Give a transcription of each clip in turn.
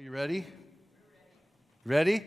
You ready? Ready?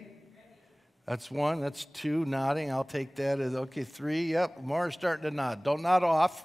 That's one. That's two. Nodding. I'll take that as okay. Three. Yep. More starting to nod. Don't nod off.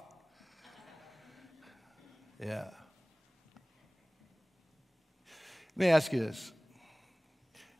Yeah. Let me ask you this.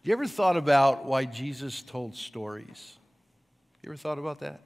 You ever thought about why Jesus told stories? You ever thought about that?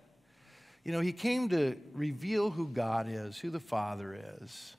You know, he came to reveal who God is, who the Father is,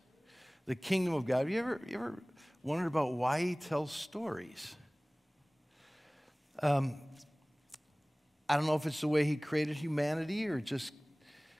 the kingdom of God. Have you ever, you ever wondered about why he tells stories? Um, I don't know if it's the way he created humanity or just,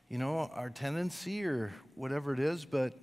you know, our tendency or whatever it is, but,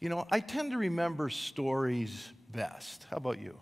you know, I tend to remember stories best. How about you?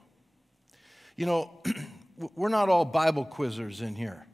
You know, we're not all Bible quizzers in here.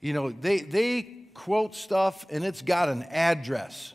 You know, they, they quote stuff and it's got an address.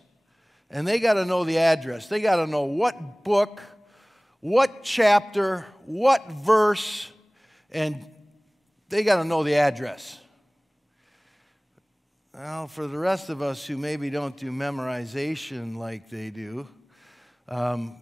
And they got to know the address. They got to know what book, what chapter, what verse, and they got to know the address. Well, for the rest of us who maybe don't do memorization like they do, um,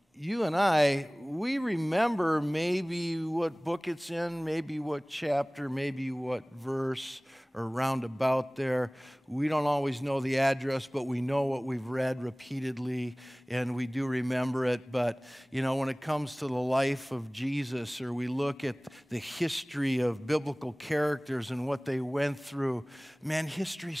you and I, we remember maybe what book it's in, maybe what chapter, maybe what verse or roundabout there. We don't always know the address, but we know what we've read repeatedly and we do remember it. But, you know, when it comes to the life of Jesus or we look at the history of biblical characters and what they went through, man, history is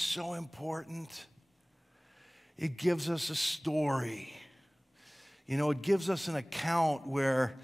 so important. It gives us a story you know, it gives us an account where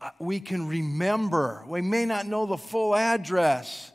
uh, we can remember. We may not know the full address,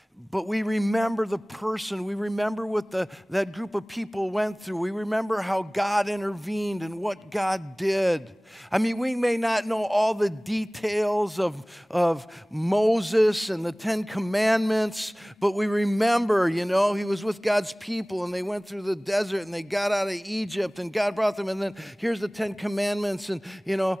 but we remember the person. We remember what the, that group of people went through. We remember how God intervened and what God did. I mean, we may not know all the details of, of Moses and the Ten Commandments, but we remember, you know, he was with God's people and they went through the desert and they got out of Egypt and God brought them. And then here's the Ten Commandments, and, you know,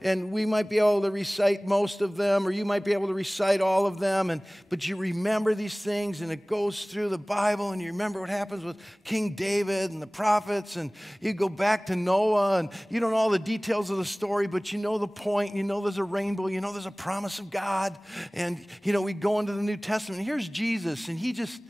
and we might be able to recite most of them, or you might be able to recite all of them. And, but you remember these things and it goes through the Bible and you remember what happens with King David and the prophets, and you go back to Noah and you don't know all the details of the story but you know the point. You know there's a rainbow. You know there's a promise of God. And, you know, we go into the New Testament. Here's Jesus, and he just,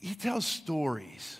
he tells stories.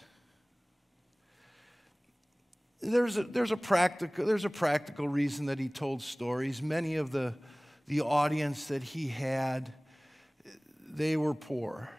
There's a, there's, a practical, there's a practical reason that he told stories. Many of the, the audience that he had, they were poor.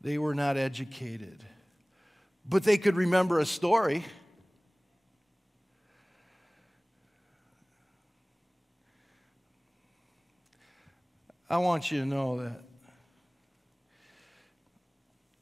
They were not educated. But they could remember a story. I want you to know that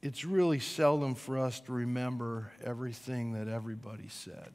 it's really seldom for us to remember everything that everybody said.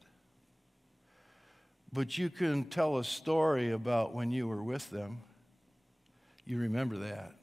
But you can tell a story about when you were with them. You remember that.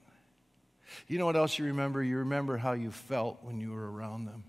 You know what else you remember? You remember how you felt when you were around them.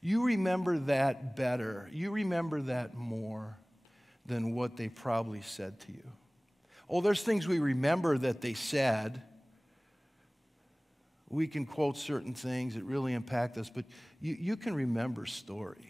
You remember that better. You remember that more than what they probably said to you. Oh, there's things we remember that they said. We can quote certain things that really impact us, but you, you can remember stories.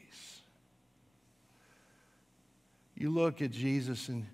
You look at Jesus, and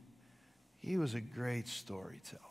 he was a great storyteller.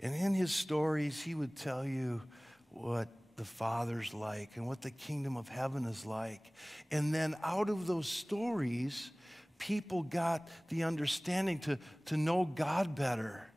And in his stories, he would tell you what the Father's like and what the kingdom of heaven is like. And then out of those stories, people got the understanding to, to know God better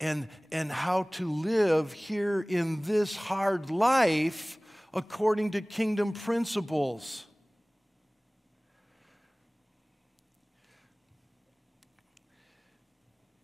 and, and how to live here in this hard life according to kingdom principles.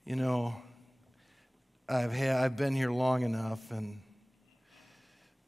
You know, I've, had, I've been here long enough and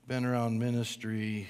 been around ministry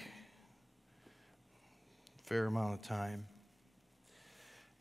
a fair amount of time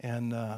and uh,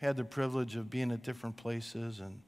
had the privilege of being at different places and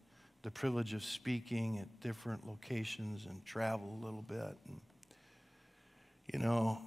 the privilege of speaking at different locations and travel a little bit. And, you know,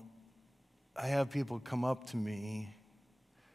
I have people come up to me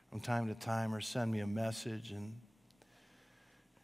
from time to time or send me a message and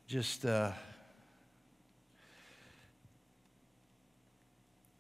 just uh,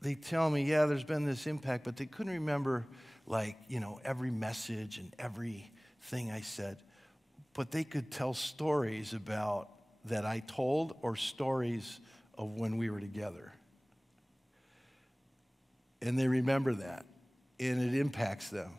they tell me, yeah, there's been this impact, but they couldn't remember like, you know, every message and everything I said but they could tell stories about that I told or stories of when we were together. And they remember that, and it impacts them.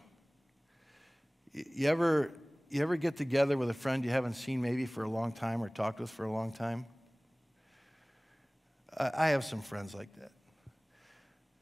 You ever, you ever get together with a friend you haven't seen maybe for a long time or talked with for a long time? I have some friends like that.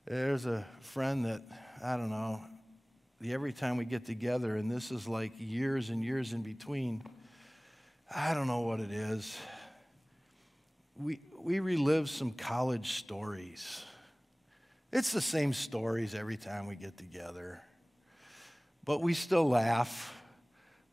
There's a friend that, I don't know, every time we get together, and this is like years and years in between, I don't know what it is. We, we relive some college stories. It's the same stories every time we get together. But we still laugh.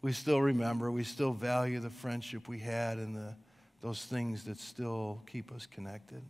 We still remember. We still value the friendship we had and the, those things that still keep us connected.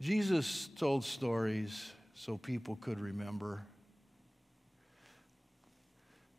Jesus told stories so people could remember.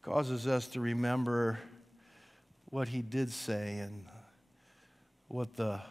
Causes us to remember what he did say and what the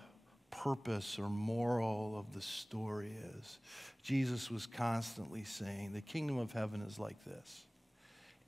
purpose or moral of the story is. Jesus was constantly saying, The kingdom of heaven is like this.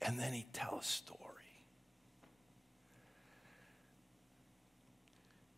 And then he'd tell a story.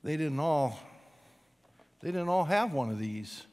They didn't all they didn't all have one of these.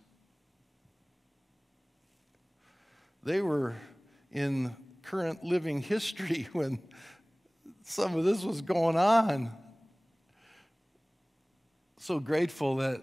They were in current living history when some of this was going on. So grateful that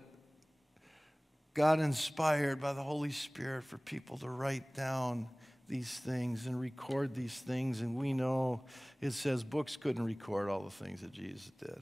God inspired by the Holy Spirit for people to write down these things and record these things. And we know it says books couldn't record all the things that Jesus did,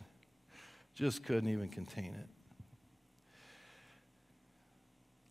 just couldn't even contain it.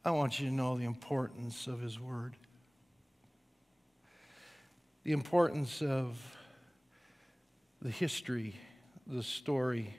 I want you to know the importance of His Word the importance of the history, the story.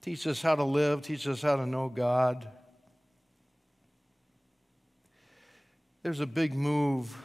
Teach us how to live, teach us how to know God. There's a big move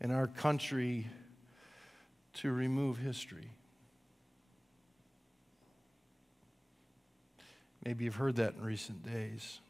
in our country to remove history. Maybe you've heard that in recent days.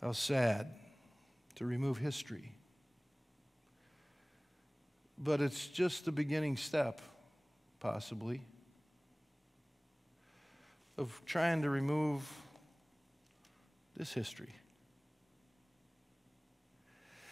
How sad to remove history but it's just the beginning step, possibly, of trying to remove this history.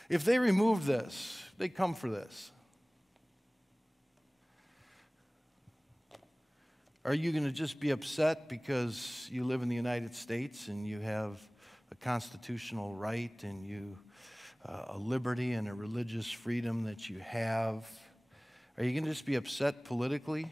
If they remove this, they come for this. Are you going to just be upset because you live in the United States and you have a constitutional right and you uh, a liberty and a religious freedom that you have? Are you going to just be upset politically?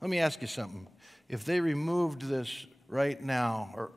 Let me ask you something. If they removed this right now or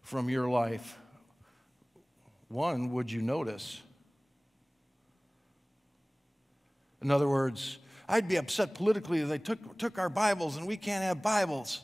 from your life, one, would you notice? In other words, I'd be upset politically if they took, took our Bibles and we can't have Bibles.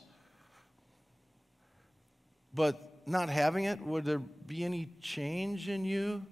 But not having it, would there be any change in you?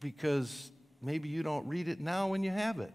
because maybe you don't read it now when you have it.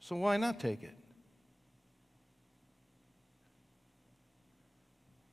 So why not take it?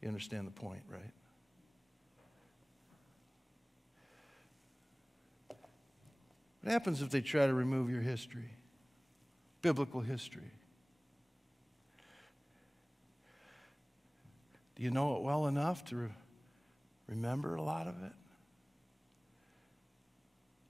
You understand the point, right? What happens if they try to remove your history, biblical history? Do you know it well enough to re- remember a lot of it?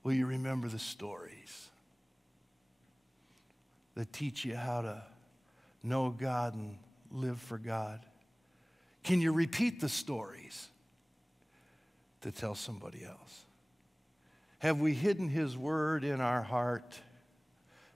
Will you remember the stories that teach you how to know God and live for God? Can you repeat the stories to tell somebody else? Have we hidden His word in our heart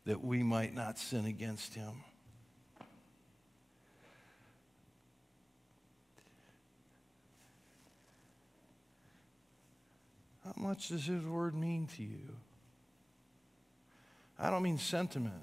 that we might not sin against Him? How much does His Word mean to you? I don't mean sentiment.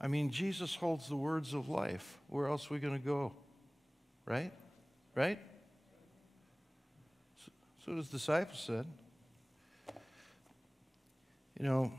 I mean, Jesus holds the words of life. Where else are we going to go? Right? Right? So, so his disciples said. You know,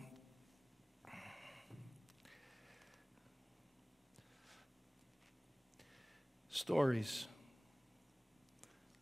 stories.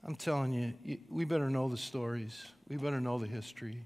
I'm telling you, we better know the stories. We better know the history.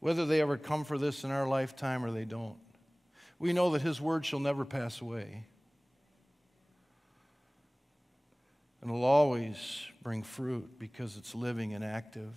Whether they ever come for this in our lifetime or they don't. We know that His word shall never pass away. And it'll always bring fruit because it's living and active.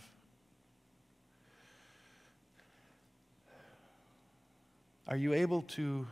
Are you able to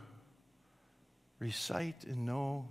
recite and know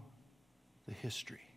the history,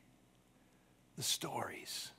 the stories?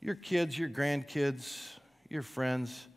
Your kids, your grandkids, your friends,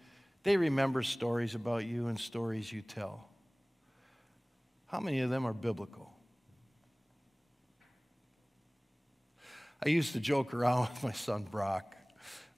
they remember stories about you and stories you tell. How many of them are biblical? I used to joke around with my son Brock.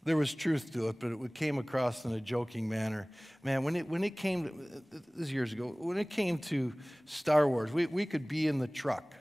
There was truth to it, but it came across in a joking manner. Man, when it, when it came, to, this is years ago, when it came to Star Wars, we, we could be in the truck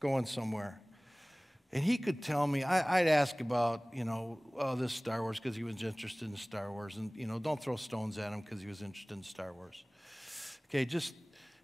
going somewhere. And he could tell me, I, would ask about, you know, oh, this Star Wars because he was interested in Star Wars. And, you know, don't throw stones at him because he was interested in Star Wars. Okay, just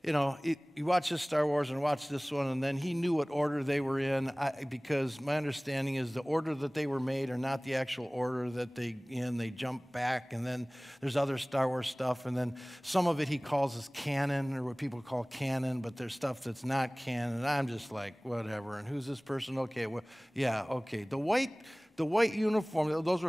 you know, he, watched this Star Wars and watched this one, and then he knew what order they were in I, because my understanding is the order that they were made are not the actual order that they in. They jump back, and then there's other Star Wars stuff, and then some of it he calls as canon or what people call canon, but there's stuff that's not canon. I'm just like, whatever. And who's this person? Okay, well, yeah, okay. The white, the white uniform, those were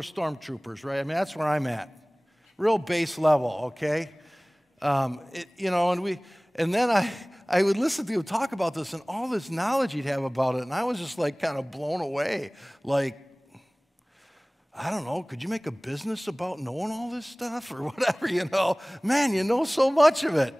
stormtroopers, right? I mean, that's where I'm at. Real base level, okay? Um, it, you know, and we and then I, I would listen to him talk about this and all this knowledge he'd have about it. And I was just like kind of blown away. Like, I don't know, could you make a business about knowing all this stuff or whatever, you know? Man, you know so much of it.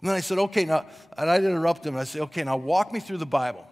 And then I said, okay, now, and I'd interrupt him. I said, okay, now walk me through the Bible.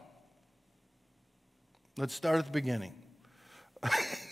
Let's start at the beginning.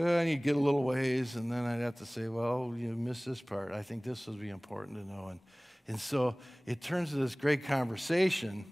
Uh, and you'd get a little ways, and then I'd have to say, well, you missed this part. I think this would be important to know. And, and so it turns to this great conversation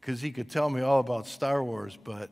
because he could tell me all about Star Wars, but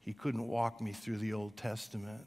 he couldn't walk me through the Old Testament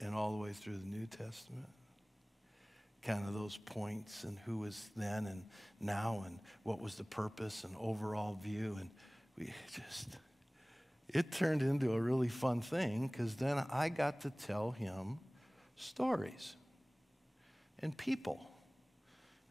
and all the way through the New Testament. Kind of those points and who was then and now and what was the purpose and overall view. And we just it turned into a really fun thing because then I got to tell him stories and people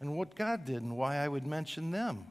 and what God did and why I would mention them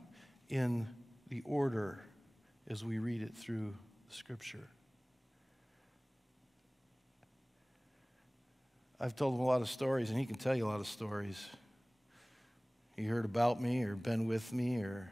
in the order as we read it through Scripture. I've told him a lot of stories, and he can tell you a lot of stories. He heard about me or been with me or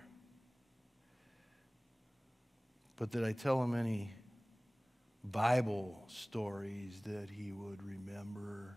but did I tell him any Bible stories that he would remember,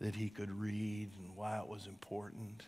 that he could read, and why it was important?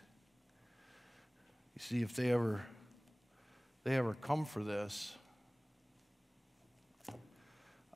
You see, if they ever they ever come for this,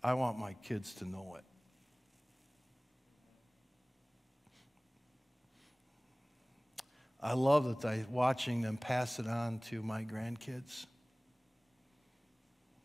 I want my kids to know it. I love that I watching them pass it on to my grandkids.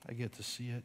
I get to see it.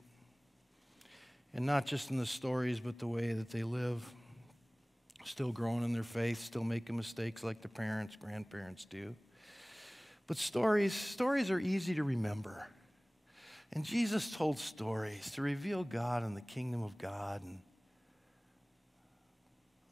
And not just in the stories, but the way that they live. Still growing in their faith, still making mistakes like the parents, grandparents do. But stories, stories are easy to remember. And Jesus told stories to reveal God and the kingdom of God. And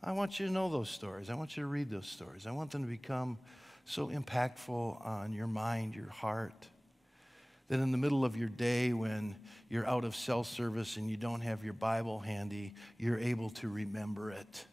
I want you to know those stories. I want you to read those stories. I want them to become so impactful on your mind, your heart that in the middle of your day when you're out of cell service and you don't have your Bible handy, you're able to remember it.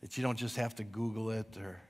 That you don't just have to Google it or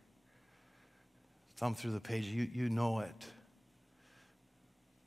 thumb through the page, you, you know it.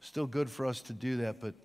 Still good for us to do that, but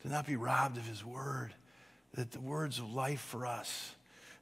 to not be robbed of His Word, that the words of life for us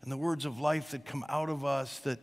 and the words of life that come out of us that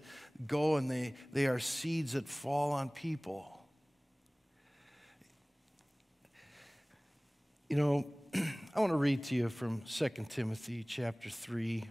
go and they, they are seeds that fall on people. You know, I want to read to you from 2 Timothy chapter 3.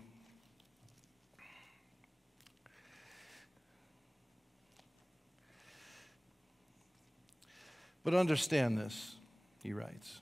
But understand this, he writes.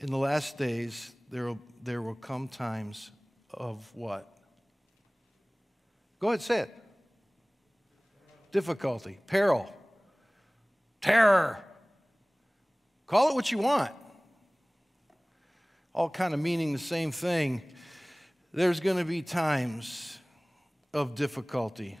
In the last days, there will, there will come times of what? Go ahead, say it. Difficulty, peril, terror. Call it what you want. all kind of meaning the same thing. There's going to be times of difficulty.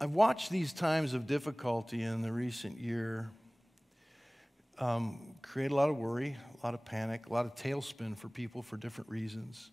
I've watched these times of difficulty in the recent year um, create a lot of worry, a lot of panic, a lot of tailspin for people for different reasons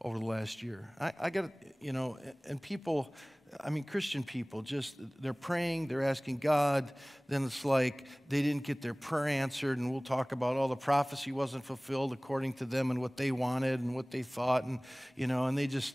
over the last year. I, I got, you know, and people, I mean, Christian people, just they're praying, they're asking God. Then it's like they didn't get their prayer answered, and we'll talk about all the prophecy wasn't fulfilled according to them and what they wanted and what they thought, and you know, and they just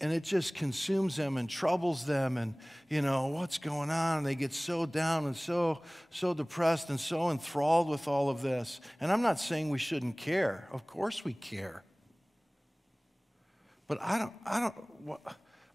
and it just consumes them and troubles them and you know what's going on? And they get so down and so so depressed and so enthralled with all of this. And i'm not saying we shouldn't care. Of course we care. But i don't i don't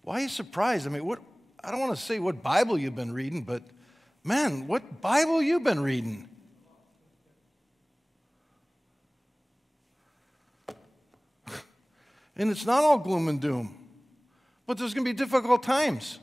why are you surprised? I mean what i don't want to say what bible you've been reading but man what bible you've been reading. And it's not all gloom and doom but there's going to be difficult times.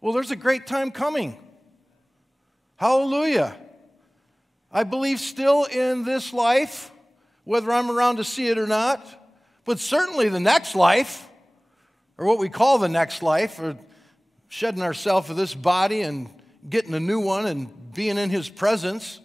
Well, there's a great time coming. Hallelujah. I believe still in this life, whether I'm around to see it or not, but certainly the next life, or what we call the next life, or shedding ourselves of this body and getting a new one and being in His presence.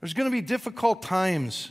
There's going to be difficult times.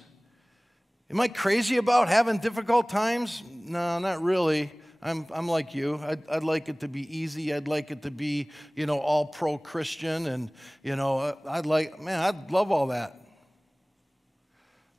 Am I crazy about having difficult times? No, not really. I'm, I'm like you. I'd, I'd like it to be easy. I'd like it to be, you know, all pro Christian. And, you know, I'd like, man, I'd love all that.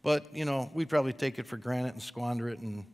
But, you know, we'd probably take it for granted and squander it and,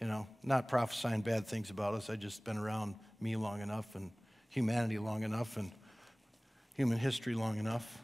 you know, not prophesying bad things about us. I've just been around me long enough and humanity long enough and human history long enough.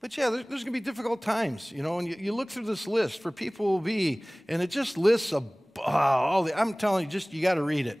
But yeah, there's, there's going to be difficult times, you know, and you, you, look through this list for people will be, and it just lists a, uh, all the, I'm telling you, just you got to read it.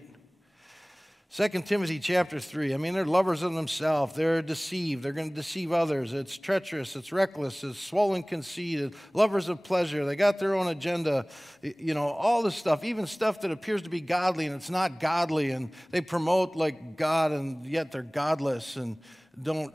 2 Timothy chapter 3. I mean, they're lovers of themselves. They're deceived. They're going to deceive others. It's treacherous. It's reckless. It's swollen conceited. Lovers of pleasure. They got their own agenda. You know, all this stuff, even stuff that appears to be godly and it's not godly. And they promote like God and yet they're godless and don't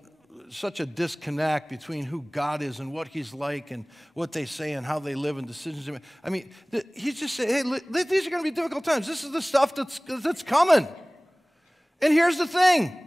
such a disconnect between who God is and what He's like and what they say and how they live and decisions they make. I mean, He's just saying, hey, these are going to be difficult times. This is the stuff that's, that's coming. And here's the thing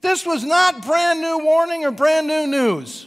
this was not brand new warning or brand new news.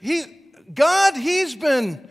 He, God, He's been,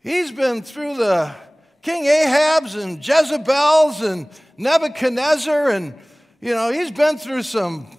He's been through the King Ahab's and Jezebel's and Nebuchadnezzar and you know, he's been through some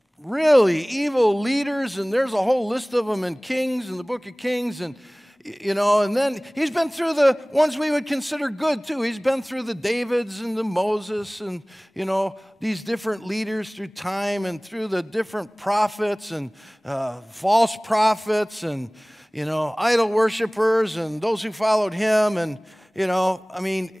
really evil leaders, and there's a whole list of them in Kings, in the book of Kings, and you know, and then he's been through the ones we would consider good too. He's been through the Davids and the Moses and, you know, these different leaders through time and through the different prophets and uh, false prophets and, you know, idol worshippers and those who followed him. And, you know, I mean,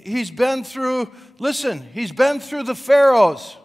he's been through, listen, he's been through the Pharaohs.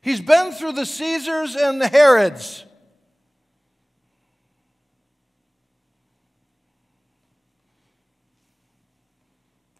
He's been through the Caesars and the Herods.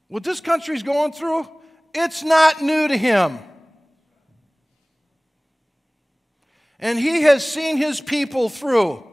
What this country's going through, it's not new to him. And he has seen his people through.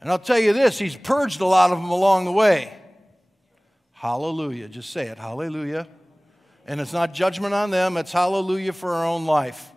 And I'll tell you this, he's purged a lot of them along the way. Hallelujah. Just say it. Hallelujah. And it's not judgment on them, it's hallelujah for our own life.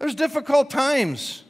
There's difficult times.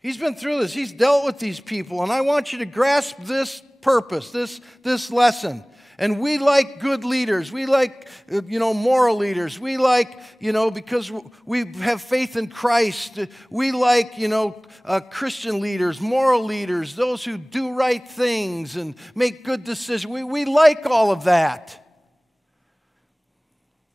He's been through this, he's dealt with these people, and I want you to grasp this purpose, this, this lesson. And we like good leaders. We like, you know, moral leaders. We like, you know, because we have faith in Christ. We like, you know, uh, Christian leaders, moral leaders, those who do right things and make good decisions. We, we like all of that.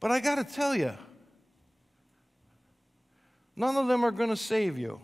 But I got to tell you, none of them are going to save you.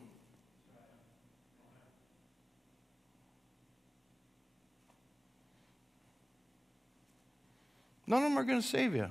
None of them are going to save you.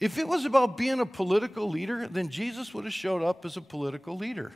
If it was about being a political leader, then Jesus would have showed up as a political leader.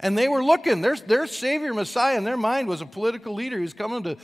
And they were looking. Their, their Savior, Messiah, in their mind was a political leader who's coming to.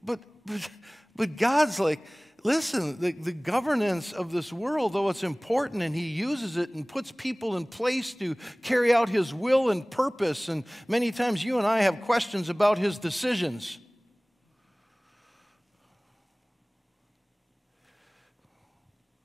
But, but, but God's like, listen, the, the governance of this world, though it's important and He uses it and puts people in place to carry out His will and purpose, and many times you and I have questions about His decisions.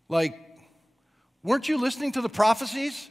Like, weren't you listening to the prophecies?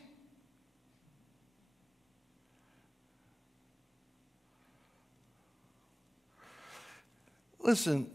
Listen,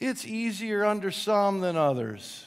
it's easier under some than others.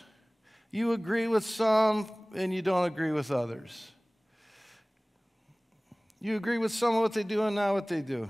You agree with some and you don't agree with others. You agree with some of what they do and not what they do.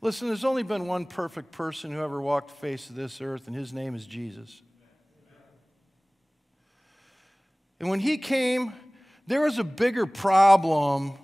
Listen, there's only been one perfect person who ever walked the face of this earth, and his name is Jesus. And when he came, there was a bigger problem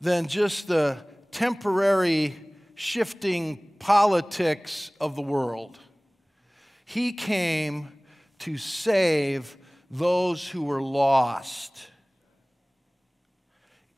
than just the temporary shifting politics of the world. He came to save those who were lost.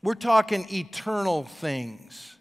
We're talking eternal things.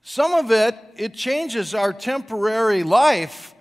Some of it, it changes our temporary life.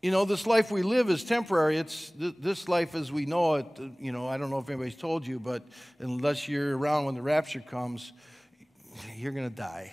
You know, this life we live is temporary. It's this life as we know it. You know, I don't know if anybody's told you, but unless you're around when the rapture comes, you're going to die.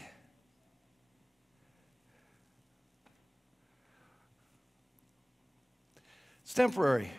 It's temporary.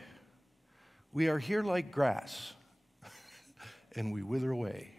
We are here like grass, and we wither away.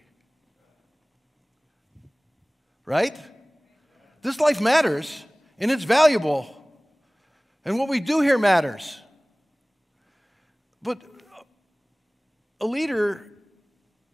Right? This life matters, and it's valuable. And what we do here matters. But a leader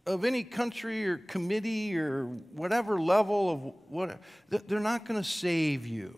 of any country or committee or whatever level of what they're not going to save you.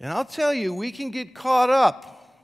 And I'll tell you, we can get caught up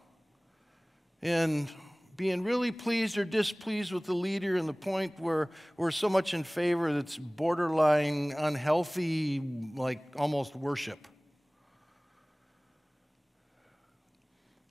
in being really pleased or displeased with the leader and the point where we're so much in favor that's borderline unhealthy, like almost worship.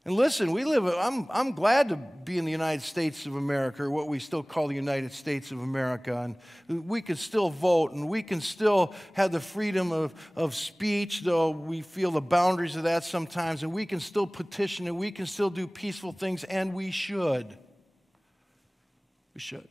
And listen, we live, I'm, I'm glad to be in the United States of America, or what we still call the United States of America. And we can still vote and we can still have the freedom of, of speech, though we feel the boundaries of that sometimes. And we can still petition and we can still do peaceful things, and we should. We should.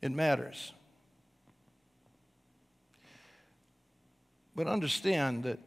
It matters. But understand that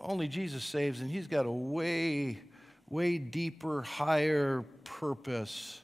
only Jesus saves, and He's got a way, way deeper, higher purpose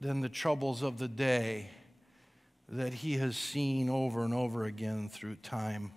than the troubles of the day that He has seen over and over again through time.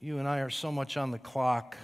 You and I are so much on the clock,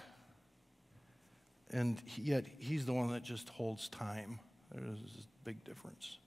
and yet He's the one that just holds time. There's a big difference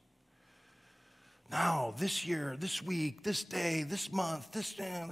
now, this year, this week, this day, this month, this day,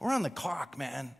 we're on the clock, man.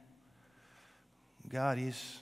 God, He's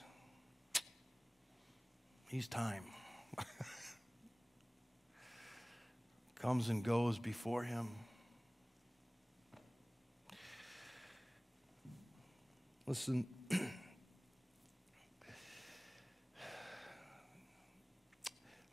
He's time. Comes and goes before Him. Listen.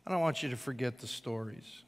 I don't want you to forget the stories.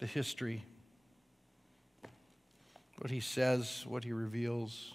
The history, what he says, what he reveals.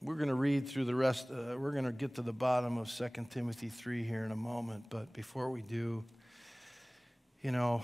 We're going to read through the rest, uh, we're going to get to the bottom of 2 Timothy 3 here in a moment, but before we do, you know,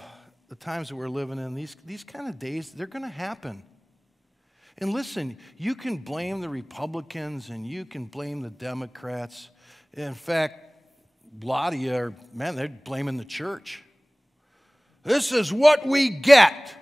the times that we're living in, these, these kind of days, they're going to happen. And listen, you can blame the Republicans and you can blame the Democrats. In fact, a lot of you are, man, they're blaming the church. This is what we get.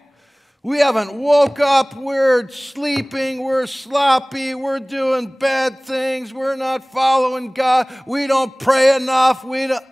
We haven't woke up, we're sleeping, we're sloppy, we're doing bad things, we're not following God, we don't pray enough, we don't.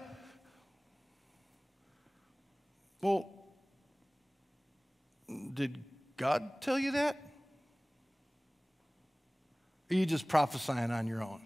Well, did God tell you that? Or are you just prophesying on your own?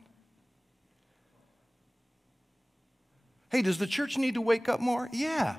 Hey, does the church need to wake up more? Yeah.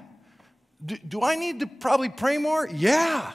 Do, do I need to probably pray more? Yeah.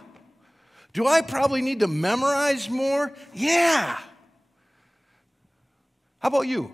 Do I probably need to memorize more? Yeah. How about you?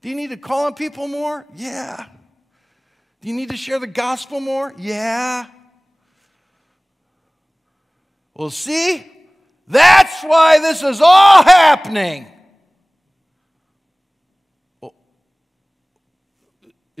Do you need to call on people more? Yeah. Do you need to share the gospel more? Yeah. Well, see, that's why this is all happening.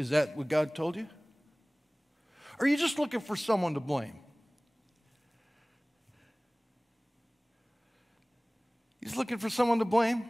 Is that what God told you? Or are you just looking for someone to blame? He's looking for someone to blame.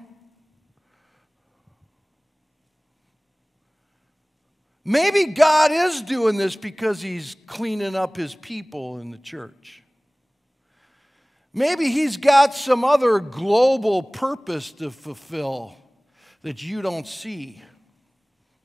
Maybe God is doing this because he's cleaning up his people in the church. Maybe he's got some other global purpose to fulfill that you don't see,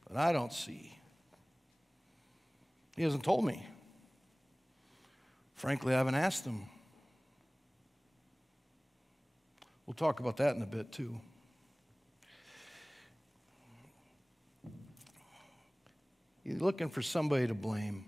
but I don't see. He hasn't told me. Frankly, I haven't asked him. We'll talk about that in a bit, too. You're looking for somebody to blame.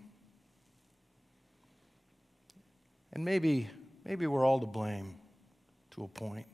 And maybe, maybe we're all to blame to a point.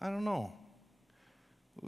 I don't know.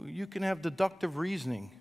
You can have deductive reasoning.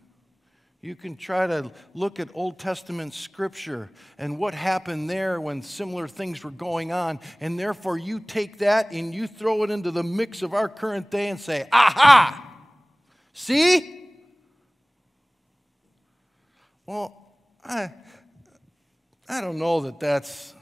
You can try to look at Old Testament scripture and what happened there when similar things were going on. And therefore, you take that and you throw it into the mix of our current day and say, aha! See? Well, I, I don't know that that's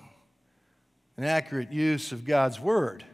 an accurate use of God's word.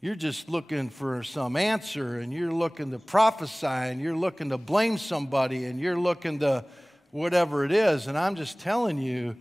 You're just looking for some answer and you're looking to prophesy and you're looking to blame somebody and you're looking to whatever it is. And I'm just telling you,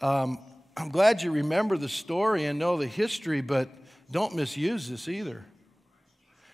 um, I'm glad you remember the story and know the history, but don't misuse this either.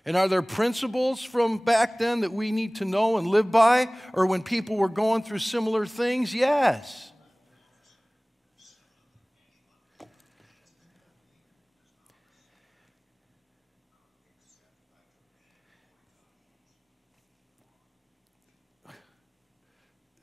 And are there principles from back then that we need to know and live by? Or when people were going through similar things? Yes.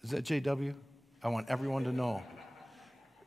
Is that JW? I want everyone to know.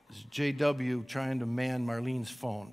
It's JW trying to man Marlene's phone.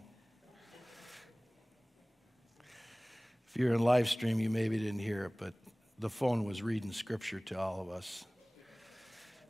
If you're in live stream, you maybe didn't hear it, but the phone was reading scripture to all of us.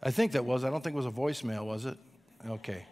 I think that was, I don't think it was a voicemail, was it? Okay.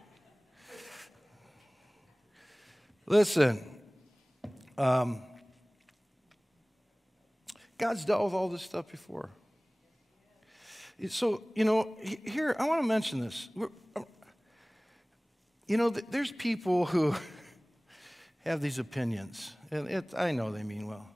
Listen, um, God's dealt with all this stuff before. So, you know, here, I want to mention this. Uh, you know, there's people who have these opinions, and it, I know they mean well.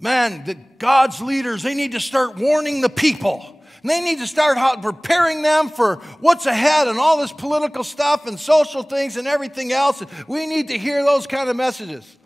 Man, the God's leaders, they need to start warning the people. And they need to start preparing them for what's ahead and all this political stuff and social things and everything else. We need to hear those kind of messages.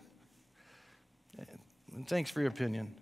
And thanks for your opinion.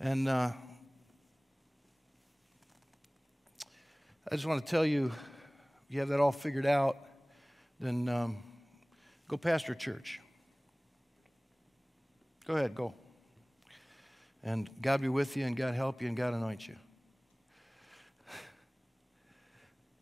And uh, I just want to tell you, if you have that all figured out, then um, go pastor church. Go ahead, go. And God be with you, and God help you, and God anoint you.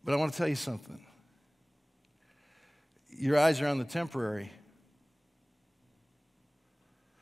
But I want to tell you something. Your eyes are on the temporary.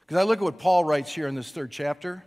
Because I look at what Paul writes here in this third chapter.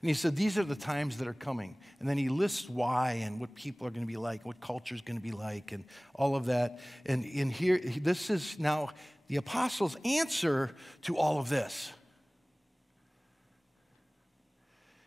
And he said, These are the times that are coming. And then he lists why and what people are going to be like, what culture is going to be like, and all of that. And in here, this is now the apostles' answer to all of this.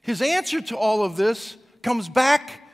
His answer to all of this comes back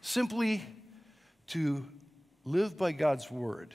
simply to live by God's word.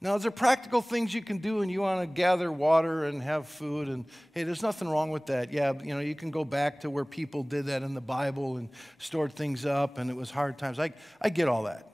Now, is there practical things you can do and you want to gather water and have food? And hey, there's nothing wrong with that. Yeah, you know, you can go back to where people did that in the Bible and stored things up and it was hard times. I, I get all that.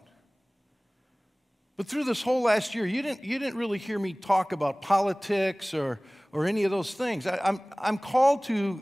But through this whole last year, you didn't, you didn't really hear me talk about politics or, or any of those things. I, I'm, I'm called to,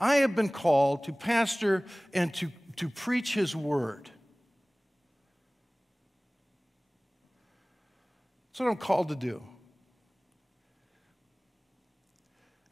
I have been called to pastor and to, to preach his word. That's what I'm called to do.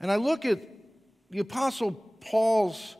And I look at the Apostle Paul's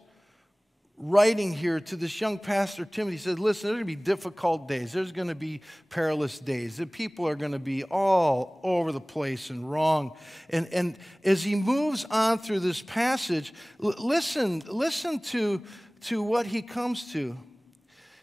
writing here to this young pastor, Timothy, he said, Listen, there's going to be difficult days. There's going to be perilous days. The people are going to be all over the place and wrong. And, and as he moves on through this passage, listen, listen to, to what he comes to.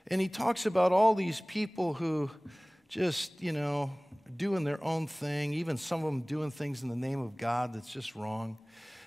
And he talks about all these people who just, you know, doing their own thing, even some of them doing things in the name of God that's just wrong.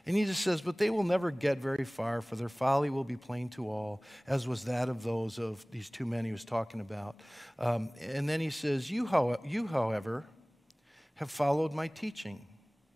And he just says, But they will never get very far, for their folly will be plain to all, as was that of those of these two men he was talking about. Um, and then he says, you, how, you, however, have followed my teaching,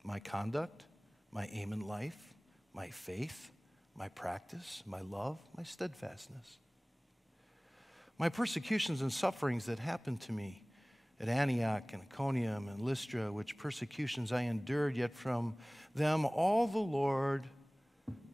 my conduct, my aim in life, my faith, my practice, my love, my steadfastness. My persecutions and sufferings that happened to me at Antioch and Iconium and Lystra, which persecutions I endured, yet from them all the Lord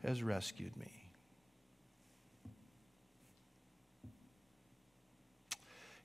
has rescued me.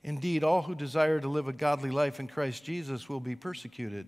Indeed, all who desire to live a godly life in Christ Jesus will be persecuted.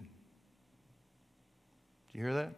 Do you hear that?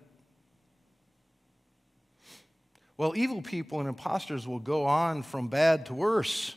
Well, evil people and impostors will go on from bad to worse,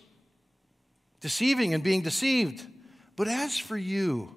deceiving and being deceived. But as for you,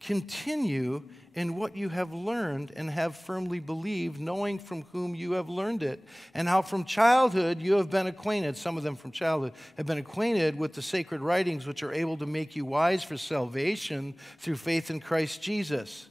continue in what you have learned and have firmly believed, knowing from whom you have learned it, and how from childhood you have been acquainted, some of them from childhood, have been acquainted with the sacred writings which are able to make you wise for salvation through faith in Christ Jesus.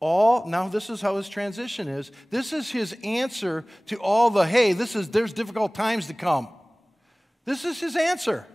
All, now this is how his transition is. This is his answer to all the, hey, this is, there's difficult times to come. This is his answer.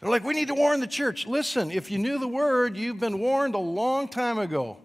They're like, we need to warn the church. Listen, if you knew the word, you've been warned a long time ago.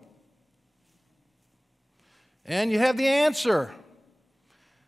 And you have the answer.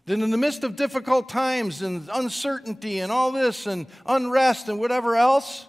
Then, in the midst of difficult times and uncertainty and all this and unrest and whatever else,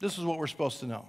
this is what we're supposed to know.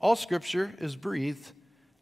All scripture is breathed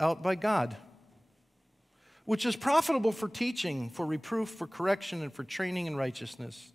out by God, which is profitable for teaching, for reproof, for correction, and for training in righteousness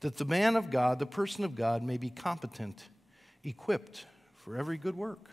that the man of God, the person of God, may be competent, equipped for every good work.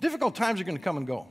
Difficult times are going to come and go.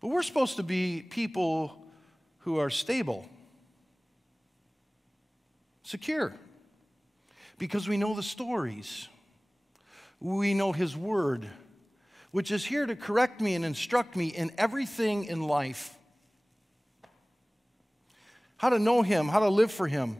But we're supposed to be people who are stable, secure, because we know the stories. We know His Word, which is here to correct me and instruct me in everything in life how to know Him, how to live for Him.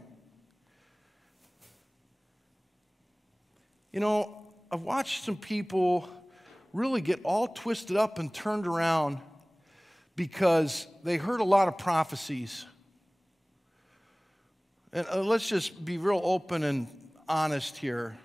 You know, I've watched some people really get all twisted up and turned around because they heard a lot of prophecies. And uh, let's just be real open and honest here.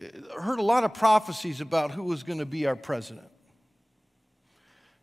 I heard a lot of prophecies about who was going to be our president.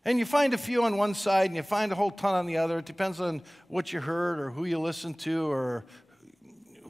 And you find a few on one side and you find a whole ton on the other. It depends on what you heard or who you listen to or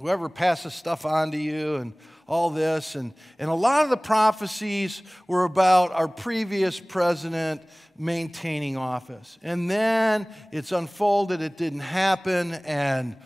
whoever passes stuff on to you and all this. And, and a lot of the prophecies were about our previous president maintaining office. And then it's unfolded, it didn't happen, and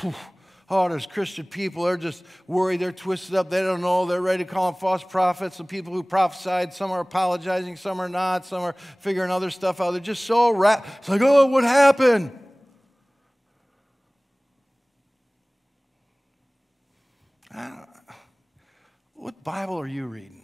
whew, Oh, there's Christian people. They're just worried. They're twisted up. They don't know. They're ready to call them false prophets. The people who prophesied, some are apologizing, some are not. Some are figuring other stuff out. They're just so wrapped. It's like, oh, what happened? What Bible are you reading?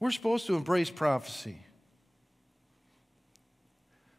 We're supposed to embrace prophecy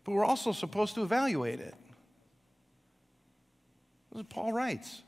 but we're also supposed to evaluate it. This is Paul writes.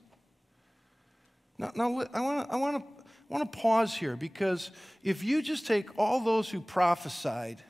Now, now I want to I wanna, I wanna pause here because if you just take all those who prophesied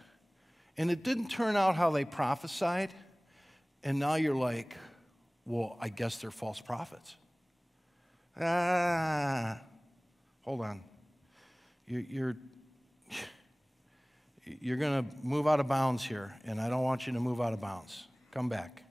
and it didn't turn out how they prophesied, and now you're like, well, I guess they're false prophets. Ah, hold on. You're, you're going to move out of bounds here, and I don't want you to move out of bounds. Come back.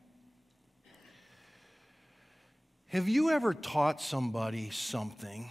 Have you ever taught somebody something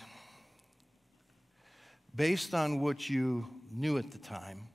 based on what you knew at the time?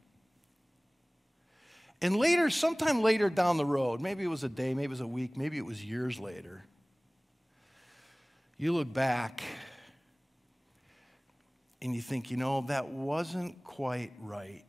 And later, sometime later down the road, maybe it was a day, maybe it was a week, maybe it was years later, you look back and you think, you know, that wasn't quite right.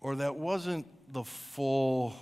Or that wasn't the full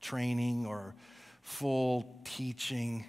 training or full teaching.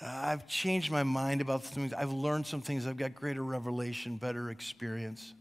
Uh, I've changed my mind about things. I've learned some things. I've got greater revelation, better experience.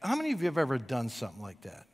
How many of you have ever done something like that?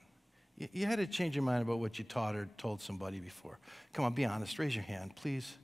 You, you had to change your mind about what you taught or told somebody before. Come on, be honest. Raise your hand, please.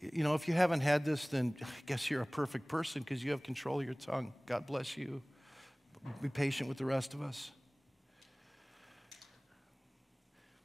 You know, if you haven't had this, then I guess you're a perfect person because you have control of your tongue. God bless you. Be patient with the rest of us.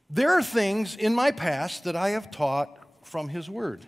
There are things in my past that I have taught from His Word.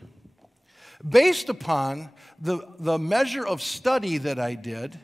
Based upon the, the measure of study that I did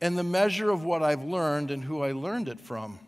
and the measure of what I've learned and who I learned it from.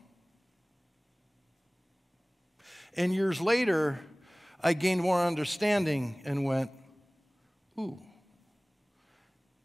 And years later, I gained more understanding and went, ooh.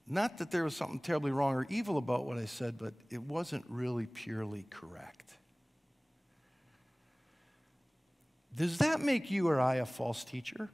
Not that there was something terribly wrong or evil about what I said, but it wasn't really purely correct. Does that make you or I a false teacher?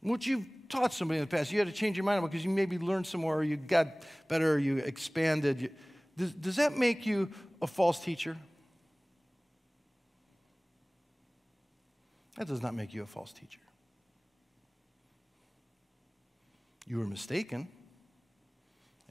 What you've taught somebody in the past, you had to change your mind because you maybe learned some more, or you got better, or you expanded. Does, does that make you a false teacher? That does not make you a false teacher. You were mistaken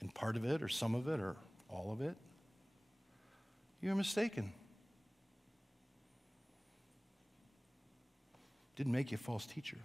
in part of it, or some of it, or all of it. you're mistaken. Didn't make you a false teacher.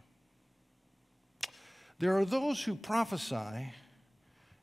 There are those who prophesy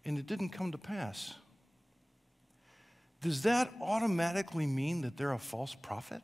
and it didn't come to pass. Does that automatically mean that they're a false prophet?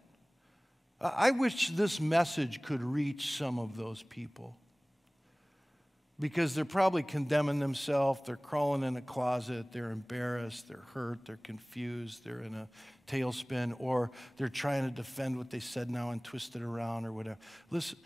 I wish this message could reach some of those people because they're probably condemning themselves. They're crawling in a closet. They're embarrassed. They're hurt. They're confused. They're in a tailspin, or they're trying to defend what they said now and twist it around or whatever. Listen,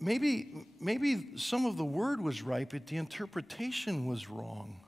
maybe, maybe some of the word was right, but the interpretation was wrong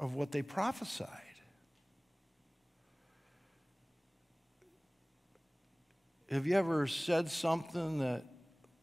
of what they prophesied. Have you ever said something that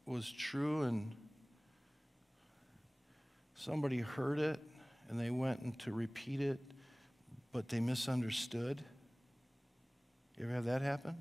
was true and somebody heard it and they went to repeat it, but they misunderstood? You ever have that happen?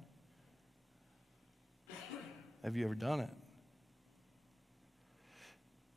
Have you ever done it?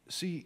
See,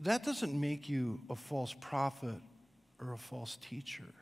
that doesn't make you a false prophet or a false teacher.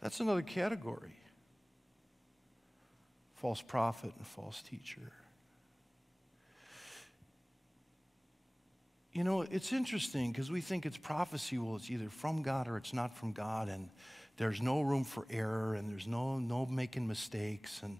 That's another category false prophet and false teacher. You know, it's interesting because we think it's prophecy. Well, it's either from God or it's not from God, and there's no room for error, and there's no, no making mistakes. And,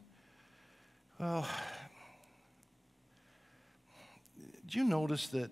well, do you notice that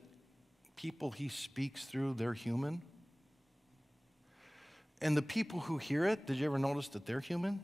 people he speaks through, they're human? And the people who hear it, did you ever notice that they're human?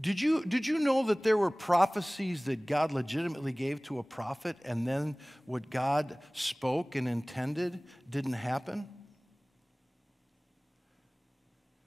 Did you, did you know that there were prophecies that God legitimately gave to a prophet, and then what God spoke and intended didn't happen?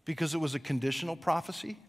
Because it was a conditional prophecy?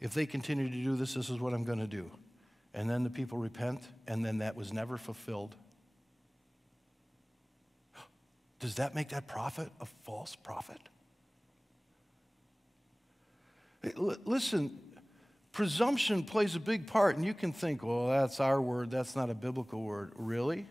If they continue to do this, this is what I'm going to do. And then the people repent, and then that was never fulfilled. Does that make that prophet a false prophet? Listen, presumption plays a big part, and you can think, well, that's our word, that's not a biblical word. Really?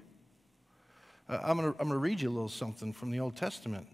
Uh, I'm going to read you a little something from the Old Testament.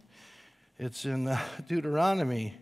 It's in uh, Deuteronomy,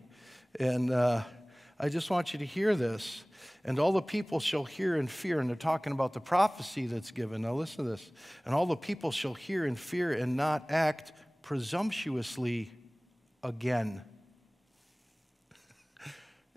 and uh, I just want you to hear this. And all the people shall hear and fear. And they're talking about the prophecy that's given. Now, listen to this. And all the people shall hear and fear and not act presumptuously again.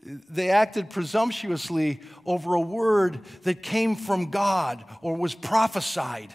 They acted presumptuously over a word that came from God or was prophesied.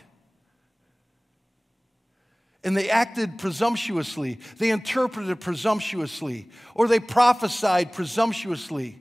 And they acted presumptuously. They interpreted presumptuously, or they prophesied presumptuously.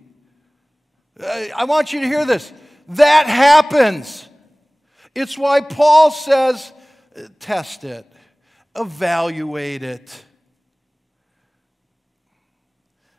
Uh, I want you to hear this. That happens. It's why Paul says, test it, evaluate it.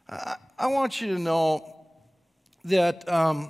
I, I want you to know that um,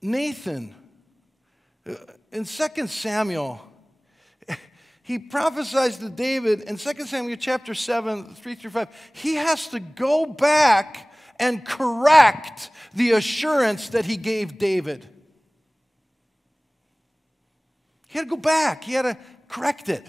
Nathan, uh, in 2 Samuel, he prophesies to David in 2 Samuel chapter 7, 3 through 5. He has to go back and correct the assurance that he gave David. He had to go back, he had to correct it.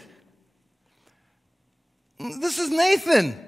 This is Nathan.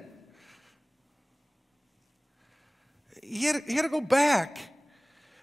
He had, to, he had to go back.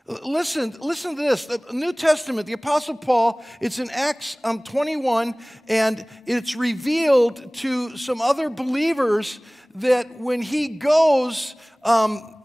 Listen, listen to this. The New Testament, the Apostle Paul, it's in Acts um, 21, and it's revealed to some other believers that when he goes, um,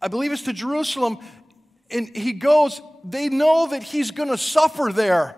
I believe it's to Jerusalem, and he goes, they know that he's going to suffer there.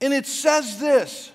And it says this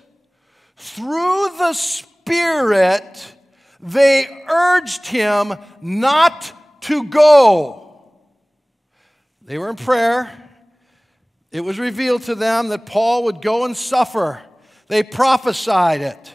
through the Spirit, they urged him not to go. They were in prayer. It was revealed to them that Paul would go and suffer. They prophesied it.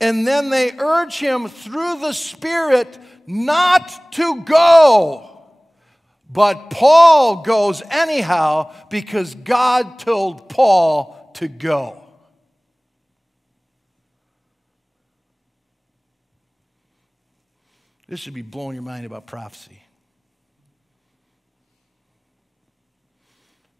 And then they urge him through the Spirit not to go. But Paul goes anyhow because God told Paul to go. This should be blowing your mind about prophecy.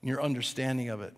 And your understanding of it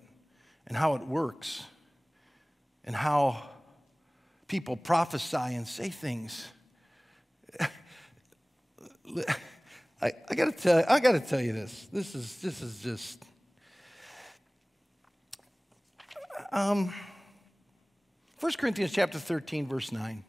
and how it works and how people prophesy and say things. I, I gotta tell I gotta tell you this. This is this is just um, 1 Corinthians chapter 13, verse 9.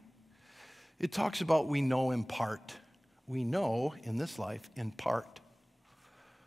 It talks about we know in part. We know in this life in part.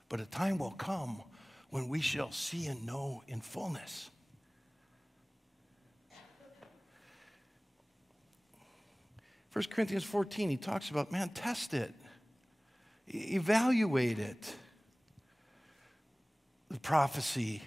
But a time will come when we shall see and know in fullness. First Corinthians 14, he talks about, man, test it, evaluate it. The prophecy.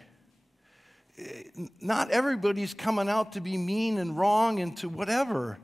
Not everybody's coming out to be mean and wrong and to whatever.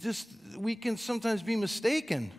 Just, we can sometimes be mistaken.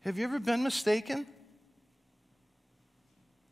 Have you ever been mistaken?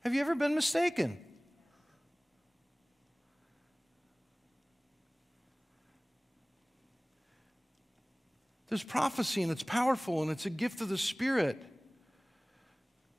Have you ever been mistaken? There's prophecy and it's powerful and it's a gift of the Spirit.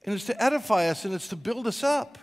And it's to edify us and it's to build us up.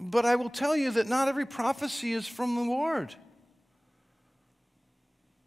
But I will tell you that not every prophecy is from the Lord.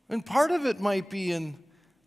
And part of it might be and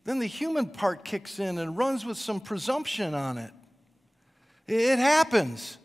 then the human part kicks in and runs with some presumption on it. It happens.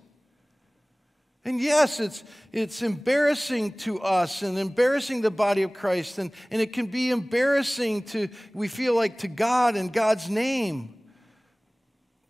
And yes, it's, it's embarrassing to us and embarrassing the body of Christ, and, and it can be embarrassing to, we feel like, to God and God's name.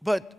But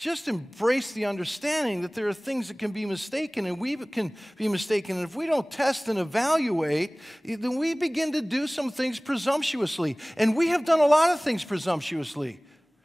just embrace the understanding that there are things that can be mistaken and we can be mistaken. And if we don't test and evaluate, eh, then we begin to do some things presumptuously. And we have done a lot of things presumptuously.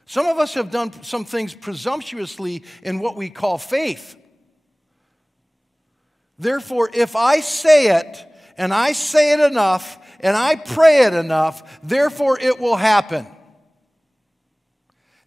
Some of us have done some things presumptuously in what we call faith. Therefore, if I say it and I say it enough and I pray it enough, therefore it will happen.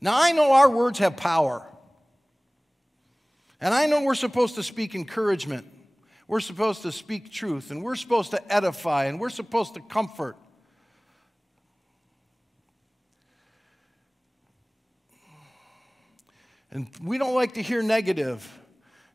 Now, I know our words have power. And I know we're supposed to speak encouragement. We're supposed to speak truth, and we're supposed to edify, and we're supposed to comfort. And we don't like to hear negative.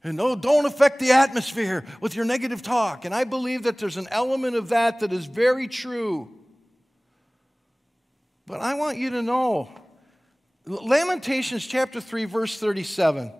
And oh, don't affect the atmosphere with your negative talk. And I believe that there's an element of that that is very true. But I want you to know Lamentations chapter 3, verse 37.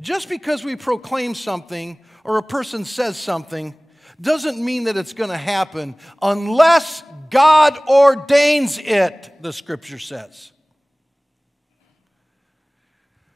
Just because we proclaim something or a person says something doesn't mean that it's going to happen unless God ordains it, the scripture says.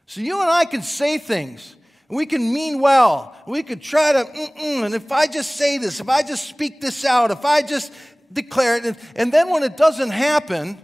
So you and I can say things. We can mean well. We could try to, and if I just say this, if I just speak this out, if I just declare it, and, and then when it doesn't happen,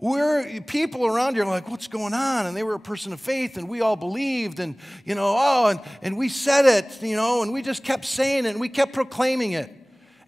we're people around here are like, what's going on? And they were a person of faith, and we all believed, and you know, oh, and, and we said it, you know, and we just kept saying it, and we kept proclaiming it.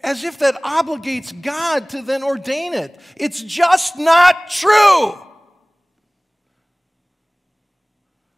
As if that obligates God to then ordain it. It's just not true.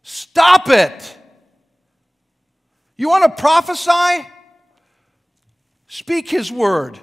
Stop it. You want to prophesy? Speak His word.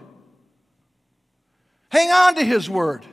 Hang on to His word.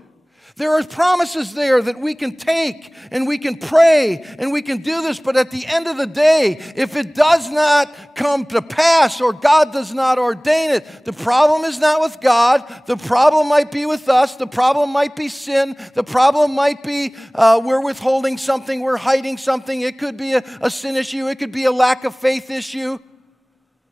There are promises there that we can take and we can pray and we can do this, but at the end of the day, if it does not come to pass or God does not ordain it, the problem is not with God. The problem might be with us. The problem might be sin. The problem might be uh, we're withholding something, we're hiding something. It could be a, a sin issue, it could be a lack of faith issue.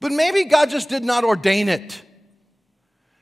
But maybe God just did not ordain it.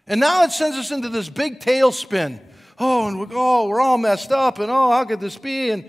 And now it sends us into this big tailspin oh, and we're, oh, we're all messed up, and oh, how could this be? And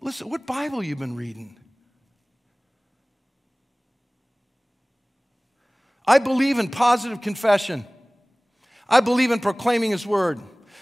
listen, what Bible you been reading? I believe in positive confession. I believe in proclaiming His word.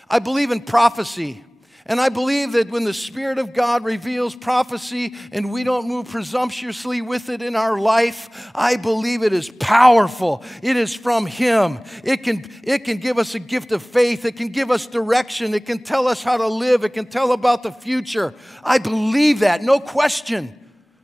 I believe in prophecy. And I believe that when the Spirit of God reveals prophecy and we don't move presumptuously with it in our life, I believe it is powerful. It is from Him. It can, it can give us a gift of faith. It can give us direction. It can tell us how to live. It can tell about the future. I believe that, no question.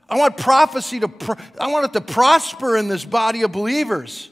I want prophecy to, I want it to prosper in this body of believers.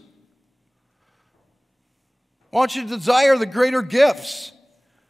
I want you to desire the greater gifts,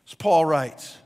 as Paul writes.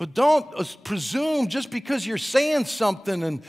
But don't uh, presume just because you're saying something and,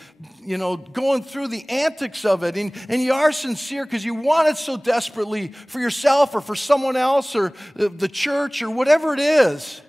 you know, going through the antics of it and, and you are sincere because you want it so desperately for yourself or for someone else or the church or whatever it is.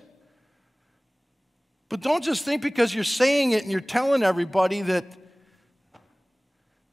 But don't just think because you're saying it and you're telling everybody that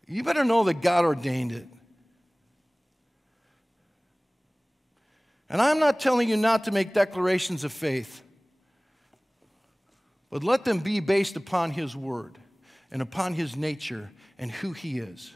you better know that God ordained it. And I'm not telling you not to make declarations of faith. But let them be based upon His Word and upon His nature and who He is.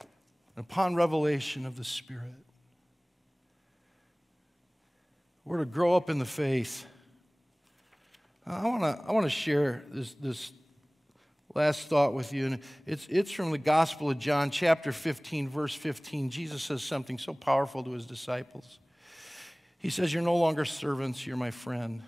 And upon revelation of the Spirit. We're to grow up in the faith. I want to I wanna share this, this last thought with you. And it's, it's from the Gospel of John, chapter 15, verse 15. Jesus says something so powerful to his disciples. He says, You're no longer servants, you're my friend.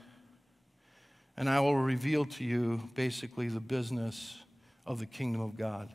And I will reveal to you basically the business of the kingdom of God.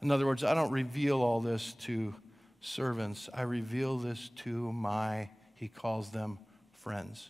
In other words, I don't reveal all this to servants, I reveal this to my, he calls them friends.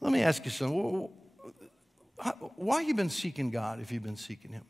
Let me ask you something. Why have you been seeking God if you've been seeking Him?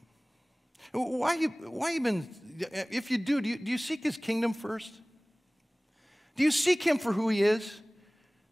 Why you, why you been, if you do, do you, do you seek His kingdom first? Do you seek Him for who He is?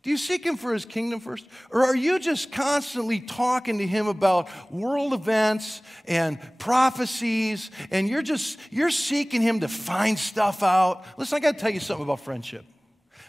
Do you seek Him for His kingdom first? Or are you just constantly talking to Him about world events and prophecies and you're just, you're seeking Him to find stuff out? Listen, I got to tell you something about friendship.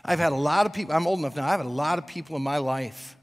I've had a lot of people, I'm old enough now, I've had a lot of people in my life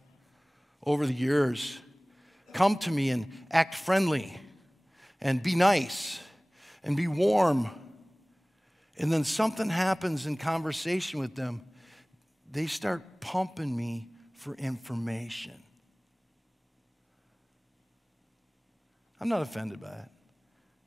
over the years come to me and act friendly and be nice and be warm and then something happens in conversation with them, they start pumping me for information. I'm not offended by it.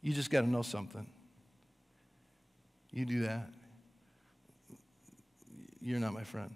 You just got to know something. You do that, you're not my friend.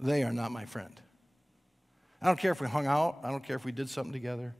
They are not my friend. I don't care if we hung out, I don't care if we did something together.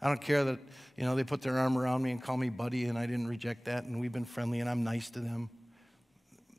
I don't care that, you know, they put their arm around me and call me buddy, and I didn't reject that, and we've been friendly, and I'm nice to them.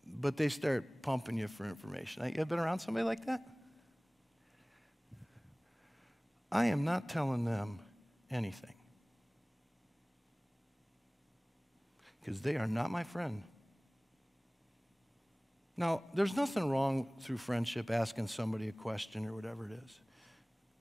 But they start pumping you for information. You ever been around somebody like that? I am not telling them anything. Because they are not my friend. Now, there's nothing wrong through friendship asking somebody a question or whatever it is.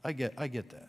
I get, I get that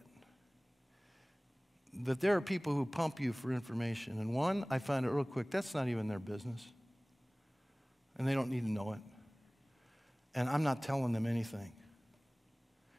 that there are people who pump you for information. And one, I find it real quick, that's not even their business. And they don't need to know it. And I'm not telling them anything.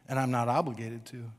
And I'm not obligated to.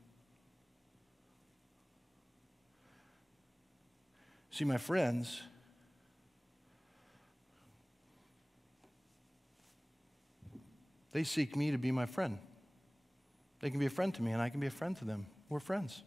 See, my friends, they seek me to be my friend. They can be a friend to me, and I can be a friend to them. We're friends.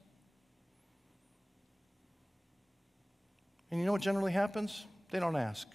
And you know what generally happens? They don't ask.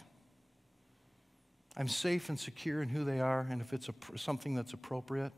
I'm safe and secure in who they are, and if it's a, something that's appropriate,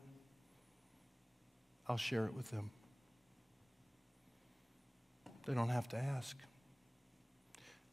I'll share it with them. They don't have to ask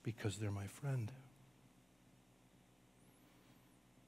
because they're my friend.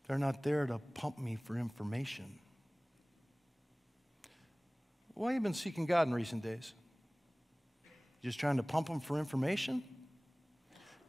They're not there to pump me for information. Why have you been seeking God in recent days? You Just trying to pump him for information?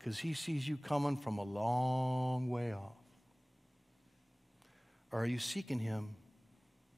Because he sees you coming from a long way off. Or are you seeking him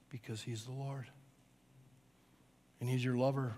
because he's the Lord? And he's your lover.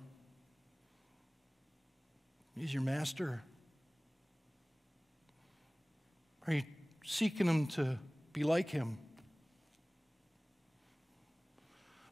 He's your master. Are you seeking him to be like him?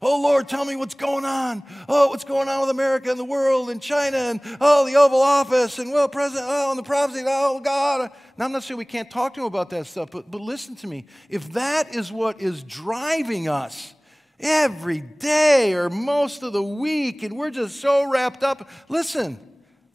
Oh Lord, tell me what's going on. Oh, what's going on with America and the world and China and oh, the Oval Office and well, President, oh, and the prophecy, oh God. Now, I'm not saying we can't talk to him about that stuff, but, but listen to me. If that is what is driving us every day or most of the week, and we're just so wrapped up, listen,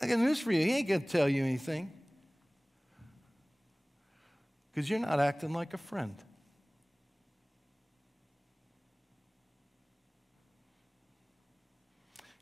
I got news for you. He ain't to tell you anything because you're not acting like a friend.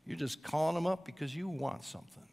You're just calling them up because you want something.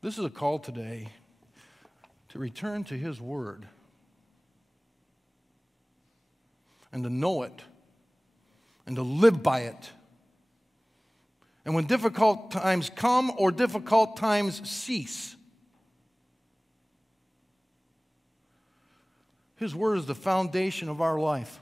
This is a call today to return to His Word and to know it and to live by it. And when difficult times come or difficult times cease, His Word is the foundation of our life.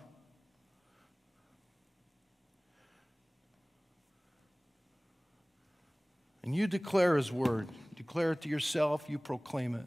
And you declare His Word. Declare it to yourself, you proclaim it.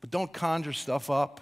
But don't conjure stuff up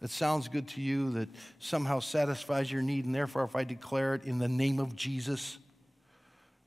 that sounds good to you, that somehow satisfies your need, and therefore, if I declare it in the name of Jesus,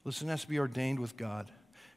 listen, has to be ordained with God.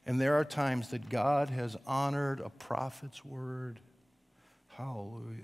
And there are times that God has honored a prophet's word Hallelujah.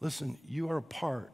Listen, you are a part.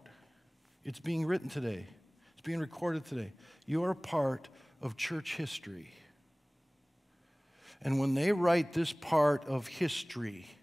It's being written today, it's being recorded today. You are a part of church history. And when they write this part of history,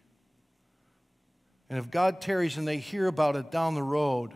and if God tarries and they hear about it down the road,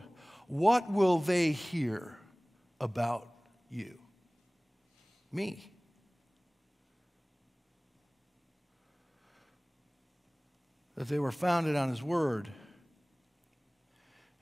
what will they hear about you? Me. That they were founded on His Word.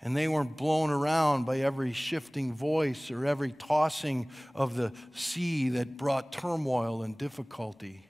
And they weren't blown around by every shifting voice or every tossing of the sea that brought turmoil and difficulty.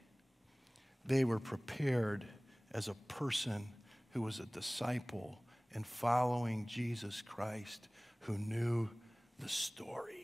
They were prepared as a person who was a disciple and following Jesus Christ who knew the stories.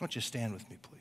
Don't you stand with me, please?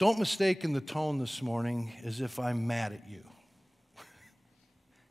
Don't mistake in the tone this morning as if I'm mad at you,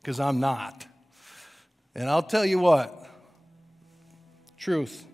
because I'm not. And I'll tell you what truth.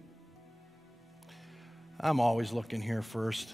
I'm always looking here first.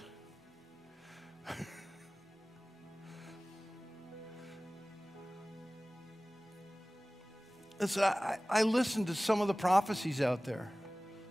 Listen, I, I listened to some of the prophecies out there.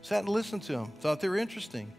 Sat and listened to them. Thought they were interesting.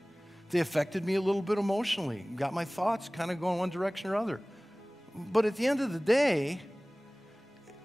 They affected me a little bit emotionally. Got my thoughts kind of going one direction or other. But at the end of the day,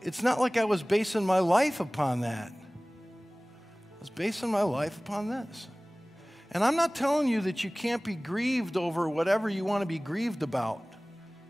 it's not like I was basing my life upon that. I was basing my life upon this. And I'm not telling you that you can't be grieved over whatever you want to be grieved about,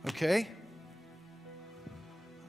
okay?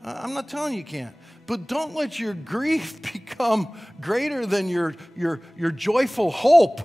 I'm not telling you you can't. But don't let your grief become greater than your, your, your joyful hope.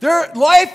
There, life,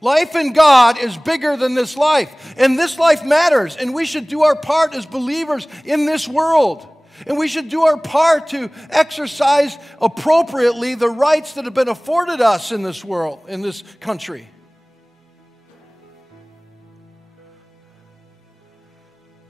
life in God is bigger than this life. And this life matters. And we should do our part as believers in this world. And we should do our part to exercise appropriately the rights that have been afforded us in this world, in this country.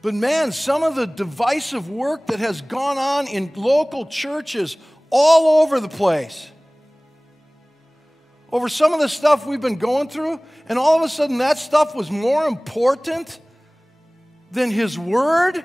But man, some of the divisive work that has gone on in local churches all over the place over some of the stuff we've been going through, and all of a sudden that stuff was more important than His Word?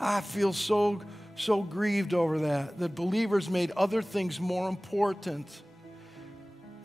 I feel so, so grieved over that, that believers made other things more important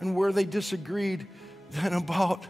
and where they disagreed than about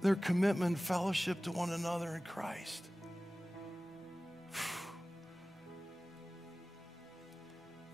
their commitment fellowship to one another in Christ.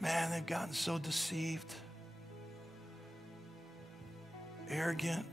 Man, they've gotten so deceived, arrogant,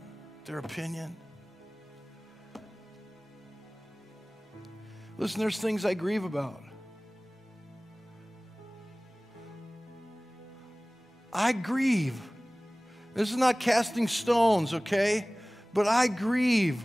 their opinion. Listen, there's things I grieve about. I grieve. This is not casting stones, okay? But I grieve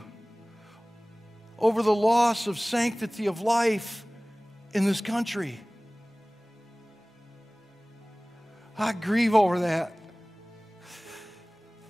over the loss of sanctity of life in this country. I grieve over that.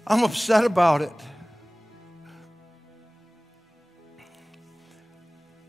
I'm upset about it.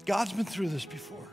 God's been through this before.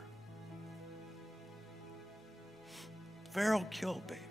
Pharaoh killed babies.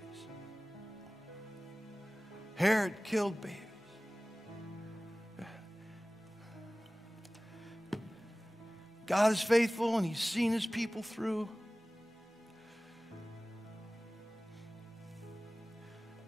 Herod killed babies. God is faithful and He's seen His people through.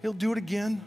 He'll do it again.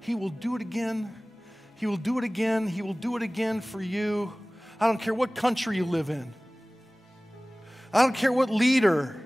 He will do it again. He will do it again. He will do it again for you. I don't care what country you live in. I don't care what leader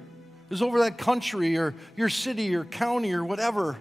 is over that country or your city or county or whatever.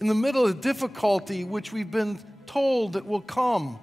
In the middle of difficulty, which we've been told that will come,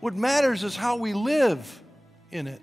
what matters is how we live in it.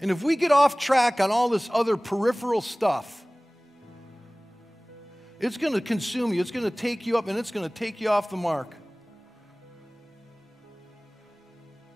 And if we get off track on all this other peripheral stuff, it's going to consume you. It's going to take you up and it's going to take you off the mark.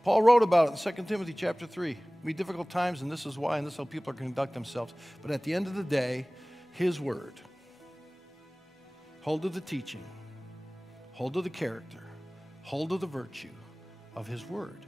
Paul wrote about it in 2 Timothy chapter 3. Be difficult times, and this is why, and this is how people are conduct themselves. But at the end of the day, his word. Hold to the teaching, hold to the character, hold to the virtue of his word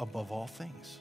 above all things.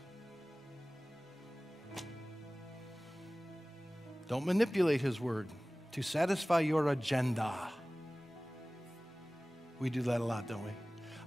Don't manipulate his word to satisfy your agenda. We do that a lot, don't we?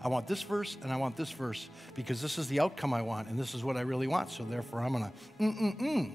I want this verse and I want this verse because this is the outcome I want and this is what I really want. So therefore, I'm going to mm mm mm.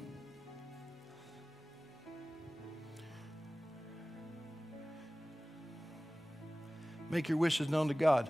Make your wishes known to God.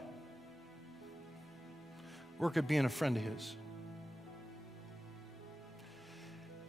Work at being a friend of His.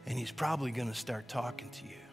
And He's probably going to start talking to you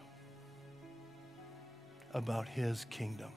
about his kingdom.